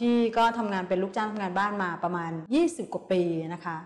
พี่ก็ทำงานเป็นลูกจ้างทำงานบ้านมาประมาณ 20 กว่าปีนะคะ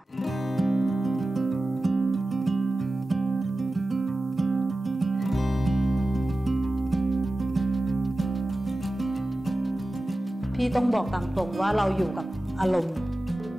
พี่ต้องบอกตามตรงว่าเราอยู่กับอารมณ์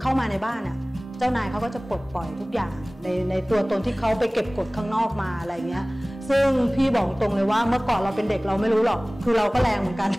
เข้ามาในบ้านอะ เจ้านายเขาก็จะปลดปล่อยทุกอย่าง ในในตัวตนที่เขาไปเก็บกดข้างนอกมาอะไรเงี้ยซึ่งพี่บอกตรงเลยว่าเมื่อก่อนเราเป็นเด็กเราไม่รู้หรอก คือเราก็แรงเหมือนกัน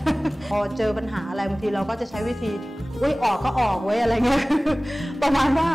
พอเจอปัญหาอะไรบางทีเราก็จะใช้วิธีอุ้ยออกก็ออกไว้อะไรเงี้ยประมาณว่า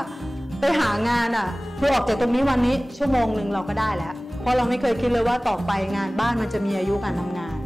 ไปหางานอะคือออกจากตรงนี้วันนี้ชั่วโมงหนึ่งเราก็ได้แล้ว เพราะเราไม่เคยคิดเลยว่าต่อไปงานบ้านมันจะมีอายุการทำงาน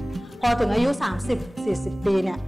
พอถึงอายุ 30-40 ปีเนี่ย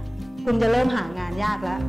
คุณจะเริ่มหางานยากแล้ว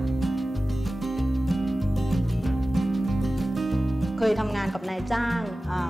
เคยทำงานกับนายจ้าง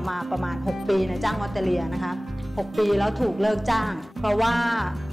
มาประมาณ 6 ปีนายจ้างออสเตรเลียนะคะ6ปีแล้วถูกเลิกจ้าง เพราะว่า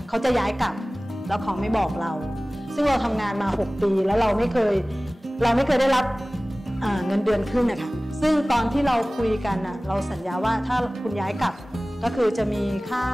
เขาจะย้ายกลับแล้วเขาไม่บอกเรา ซึ่งเราทำงานมา 6 ปีแล้วเราไม่เคยเราไม่เคยได้รับเงินเดือนขึ้นนะคะซึ่งตอนที่เราคุยกันนะเราสัญญาว่าถ้าคุณย้ายกลับก็คือจะมีค่า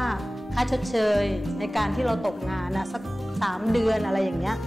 ค่าชดเชยในการที่เราตกงานนะสัก 3 เดือนอะไรอย่างเงี้ย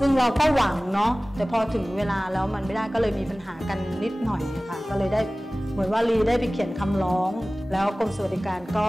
ซึ่งเราก็หวังเนาะแต่พอถึงเวลาแล้วมันไม่ได้ก็เลยมีปัญหากันนิดหน่อยค่ะ ก็เลยได้เหมือนว่าลีได้ไปเขียนคำร้อง แล้วกรมสวัสดิการก็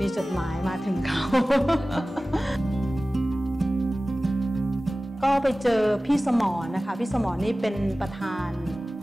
มีจดหมายมาถึงเขา ก็ไปเจอพี่สมอนะคะ พี่สมอนี่เป็นประธาน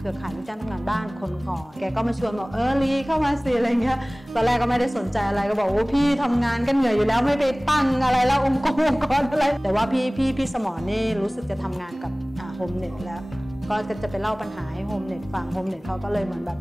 รือข่ายลูกจ้างทำงานบ้านคนก่อนแกก็มาชวนบอกเออลีเข้ามาสิอะไรเงี้ยตอนแรกก็ไม่ได้สนใจอะไรก็บอกว่าพี่ทำงานกันเหนื่อยอยู่แล้วไม่ไปตั้งอะไรแล้วองค์กรองค์กรอะไร แต่ว่าพี่พี่พี่สมรนี่รู้สึกจะทำงานกับโฮมเน็ตแล้วก็จะไปเล่าปัญหาให้โฮมเน็ตฟังโฮมเน็ตเขาก็เลยเหมือนแบบ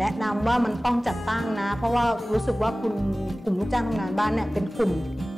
แนะนำว่ามันต้องจัดตั้งนะ เพราะว่ารู้สึกว่าคุณกลุ่มลูกจ้างทำงานบ้านเนี่ยเป็นกลุ่ม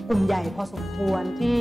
กลุ่มใหญ่พอสมควรที่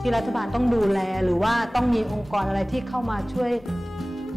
ที่รัฐบาลต้องดูแล หรือว่าต้องมีองค์กรอะไรที่เข้ามาช่วย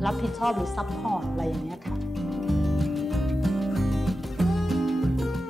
รับผิดชอบหรือ support อะไรอย่างเงี้ยค่ะ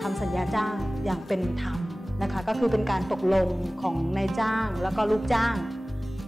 ทำสัญญาจ้างอย่างเป็นธรรมนะคะก็คือเป็นการตกลงของนายจ้างแล้วก็ลูกจ้าง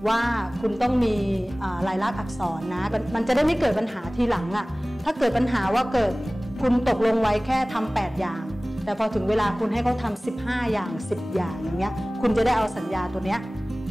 ว่าคุณต้องมีลายลักษณ์อักษรนะมันจะได้ไม่เกิดปัญหาทีหลังอะ่ะถ้าเกิดปัญหาว่าเกิดคุณตกลงไว้แค่ทำ8อย่าง แต่พอถึงเวลาคุณให้เขาทำ15 อย่าง 10 อย่างอย่างเงี้ยคุณจะได้เอาสัญญาตัวเนี้ย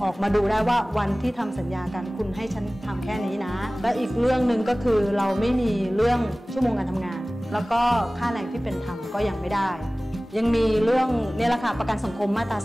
ออกมาดูได้ว่าวันที่ทำสัญญากันคุณให้ฉันทำแค่นี้นะ และอีกเรื่องหนึ่งก็คือเราไม่มีเรื่องชั่วโมงการทำงาน แล้วก็ค่าแรงที่เป็นธรรมก็ยังไม่ได้ ยังมีเรื่องเนี่ยแหละค่ะประกันสังคมมาตรา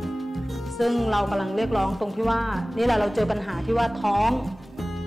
33 ซึ่งเรากำลังเรียกร้องตรงที่ว่านี่แหละเราเจอปัญหาที่ว่าท้อง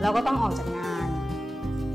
เราก็ต้องออกจากงาน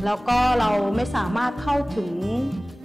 แล้วก็เราไม่สามารถเข้าถึง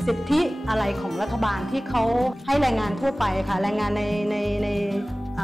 สิทธิอะไรของรัฐบาลที่เขาให้แรงงานทั่วไปค่ะแรงงานในในใน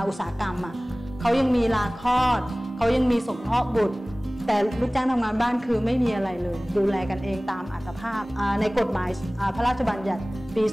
อุตสาหกรรมอะ เขายังมีลาคลอด เขายังมีสมทบบุตร แต่ลูกจ้างทำงานบ้านคือไม่มีอะไรเลย ดูแลกันเองตามอัตภาพในกฎหมายพระราชบัญญัติปี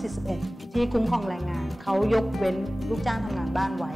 2541 ที่คุ้มครองแรงงาน เขายกเว้นลูกจ้างทำงานบ้านไว้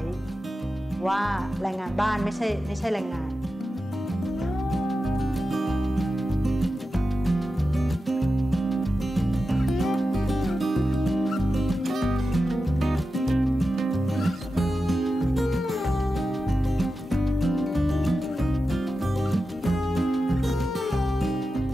ว่าแรงงานบ้านไม่ใช่ไม่ใช่แรงงาน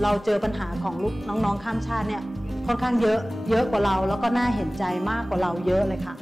เราเจอปัญหาของลูกน้องๆข้ามชาติเนี่ยค่อนข้างเยอะเยอะกว่าเรา แล้วก็น่าเห็นใจมากกว่าเราเยอะเลยค่ะ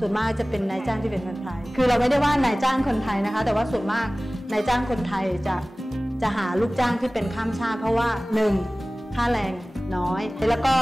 ส่วนมากจะเป็นนายจ้างที่เป็นคนไทย คือเราไม่ได้ว่านายจ้างคนไทยนะคะ แต่ว่าส่วนมากนายจ้างคนไทยจะจะหาลูกจ้างที่เป็นข้ามชาติ เพราะว่าหนึ่งค่าแรงน้อย แล้วก็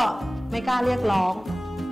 ไม่กล้าเรียกร้อง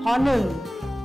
เพราะหนึ่ง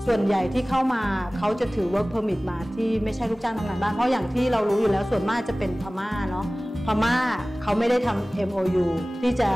ส่วนใหญ่ที่เข้ามาเขาจะถือ work permit มาที่ไม่ใช่ลูกจ้างทำงานบ้านเพราะอย่างที่เรารู้อยู่แล้วส่วนมากจะเป็นพม่าเนาะ พม่าเขาไม่ได้ทำ MOU ที่จะ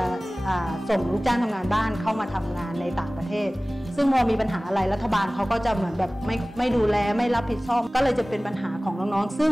ส่งลูกจ้างทำงานบ้านเข้ามาทำงานในต่างประเทศ ซึ่งพอมีปัญหาอะไรรัฐบาลเขาก็จะเหมือนแบบไม่ไม่ดูแลไม่รับผิดชอบ ก็เลยจะเป็นปัญหาของน้องๆ ซึ่ง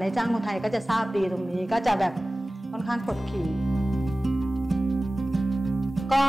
ในจ้างคนไทยก็จะทราบดีตรงนี้ก็จะแบบค่อนข้างกดขี่ก็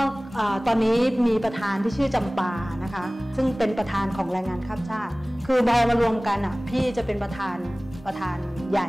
ตอนนี้มีประธานที่ชื่อจำปานะคะ ซึ่งเป็นประธานของแรงงานข้ามชาติ คือพอมารวมกันอะพี่จะเป็นประธานประธานใหญ่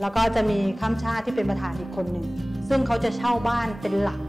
แล้วก็จะมีข้ามชาติที่เป็นประธานอีกคนหนึ่ง ซึ่งเขาจะเช่าบ้านเป็นหลัง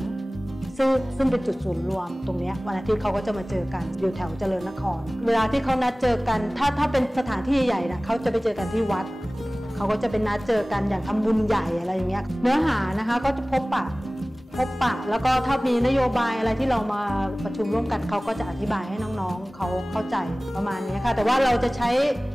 ซึ่งซึ่งเป็นจุดศูนย์รวมตรงนี้วันอาทิตย์เขาก็จะมาเจอกันอยู่แถวเจริญนคร เวลาที่เขานัดเจอกัน ถ้าถ้าเป็นสถานที่ใหญ่นะเขาจะไปเจอกันที่วัด เขาก็จะเป็นนัดเจอกันอย่างทำบุญใหญ่อะไรอย่างเงี้ย เนื้อหานะคะก็จะพบปะ พบปะแล้วก็ถ้ามีนโยบายอะไรที่เรามาประชุมร่วมกันเขาก็จะอธิบายให้น้องๆเขาเข้าใจประมาณนี้ค่ะ แต่ว่าเราจะใช้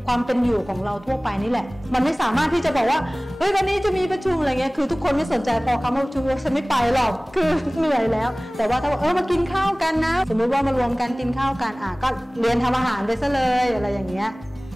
ความเป็นอยู่ของเราทั่วไปนี่แหละ มันไม่สามารถที่จะบอกว่าเฮ้ยวันนี้จะมีประชุมอะไรเงี้ยคือทุกคนไม่สนใจพอเขามาประชุมฉันไม่ไปหรอกคือเหนื่อยแล้ว แต่ว่าถ้าเออมากินข้าวกันนะ สมมุติว่ามารวมกันกินข้าวกันอะก็เรียนทำอาหารไปซะเลยอะไรอย่างเงี้ย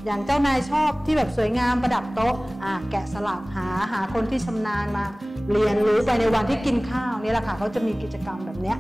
อย่างเจ้านายชอบที่แบบสวยงามประดับโต๊ะอะแกะสลักหาหาคนที่ชำนาญมา เรียนรู้ไปในวันที่กินข้าวนี่แหละค่ะเขาจะมีกิจกรรมแบบเนี้ย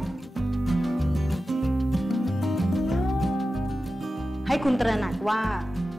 ให้คุณตระหนักว่า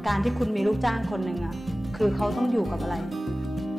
การที่คุณมีลูกจ้างคนหนึ่งอะคือเขาต้องอยู่กับอะไร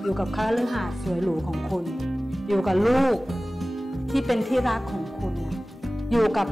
อยู่กับข้าเลือหาสวยหรูของคุณ อยู่กับลูกที่เป็นที่รักของคุณนะอยู่กับ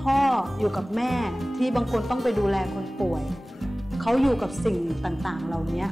พ่ออยู่กับแม่ที่บางคนต้องไปดูแลคนป่วย เขาอยู่กับสิ่งต่างๆ เหล่านี้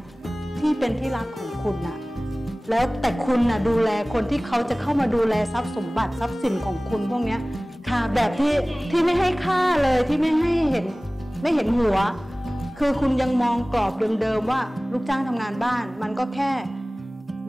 ที่เป็นที่รักของคุณน่ะ แล้วแต่คุณน่ะดูแลคนที่เขาจะเข้ามาดูแลทรัพย์สมบัติทรัพย์สินของคุณพวกเนี้ยค่ะแบบที่ที่ไม่ให้ค่าเลยที่ไม่ให้เห็นไม่เห็นหัว คือคุณยังมองกรอบเดิมๆว่าลูกจ้างทำงานบ้าน มันก็แค่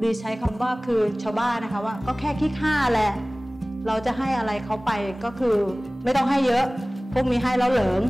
ดีใช้คำว่าคือชาวบ้านนะคะว่าก็แค่ขี้ข้าแหละเราจะให้อะไรเขาไปก็คือไม่ต้องให้เยอะ พวกนี้ให้แล้วเหลิง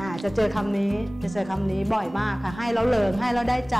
อ่าจะเจอคำนี้จะเจอคำนี้บ่อยมากค่ะ ให้แล้วเหลิงให้แล้วได้ใจ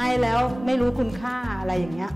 ให้แล้วไม่รู้คุณค่าอะไรอย่างเงี้ย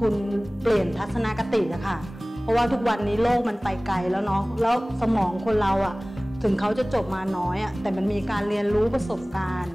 คุณเปลี่ยนทัศนคติอะค่ะ เพราะว่าทุกวันนี้โลกมันไปไกลแล้วเนาะ แล้วสมองคนเราอะถึงเขาจะจบมาน้อยอะแต่มันมีการเรียนรู้ประสบการณ์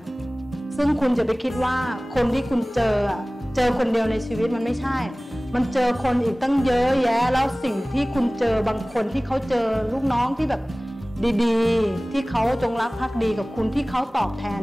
ซึ่งคุณจะไปคิดว่าคนที่คุณเจออะเจอคนเดียวในชีวิตมันไม่ใช่ มันเจอคนอีกตั้งเยอะแยะ แล้วสิ่งที่คุณเจอบางคนที่เขาเจอลูกน้องที่แบบดีๆ ที่เขาจงรักภักดีกับคุณที่เขาตอบแทน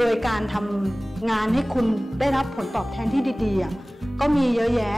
โดยการทำงานให้คุณได้รับผลตอบแทนที่ดีๆก็มีเยอะแยะ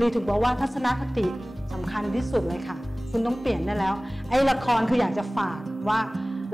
รีถึงบอกว่าทัศนคติสำคัญที่สุดเลยค่ะ คุณต้องเปลี่ยนได้แล้ว ไอ้ละครคืออยากจะฝากว่า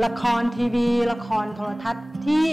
ละครทีวี ละครโทรทัศน์ที่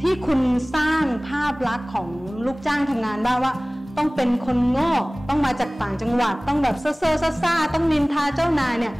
ที่คุณสร้างภาพลักษณ์ของลูกจ้างทำงานบ้างว่าต้องเป็นคนโง่ต้องมาจากต่างจังหวัด ต้องแบบเซ่อเซ่อซาซ่าต้องนินทาเจ้านายเนี่ย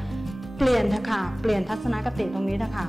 เปลี่ยนเถอะค่ะ เปลี่ยนทัศนคติตรงนี้เถอะค่ะ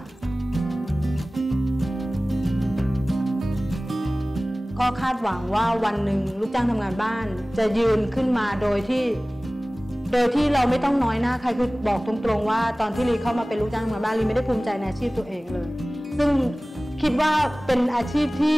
ก็คาดหวังว่าวันหนึ่งลูกจ้างทำงานบ้าน จะยืนขึ้นมาโดยที่ โดยที่เราไม่ต้องน้อยหน้าใครคือบอกตรงๆว่าตอนที่ลีเข้ามาเป็นลูกจ้างทำงานบ้านลีไม่ได้ภูมิใจในอาชีพตัวเองเลย ซึ่งคิดว่าเป็นอาชีพที่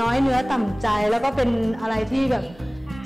น้อยเนื้อต่ำใจแล้วก็เป็นอะไรที่แบบ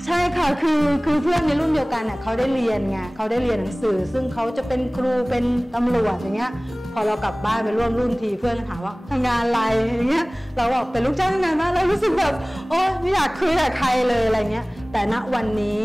ใช่ค่ะคือคือเพื่อนในรุ่นเดียวกันเน่ยเขาได้เรียนไงเขาได้เรียนหนังสือ ซึ่งเขาจะเป็นครูเป็นตำรวจอย่างเงี้ย พอเรากลับบ้านไปร่วมรุ่นทีเพื่อนก็ถามว่าทำงานอะไรอย่างเงี้ยเราบอกเป็นลูกจ้างทำงานบ้านเรารู้สึกแบบโอ๊ยไม่อยากคุยกับใครเลยอะไรเงี้ย แต่ณวันนี้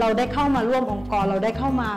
เราได้เข้ามาร่วมองค์กรเราได้เข้ามา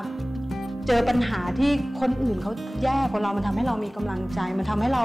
เจอปัญหาที่คนอื่นเขาแย่กว่าเรามันทำให้เรามีกำลังใจ มันทำให้เรา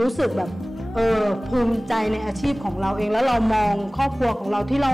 รู้สึกแบบเออภูมิใจในอาชีพของเราเองแล้วเรามองครอบครัวของเราที่เรา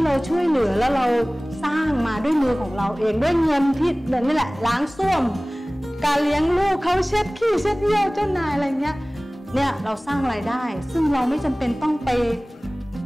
ที่เราช่วยเหลือแล้วเราสร้างมาด้วยมือของเราเองด้วยเงินที่แบบนี่แหละล้างส้วม การเลี้ยงลูกเขาเช็ดขี้เช็ดเยี่ยวเจ้านายอะไรเงี้ยเนี่ยเราสร้างรายได้ ซึ่งเราไม่จำเป็นต้องไป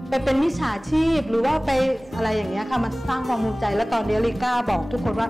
ไปเป็นมิจฉาชีพ หรือว่าไปอะไรอย่างเงี้ยค่ะมันสร้างความภูมิใจ และตอนนี้ลิก้าบอกทุกคนว่า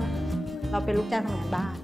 เราเป็นลูกจ้างทำงานบ้าน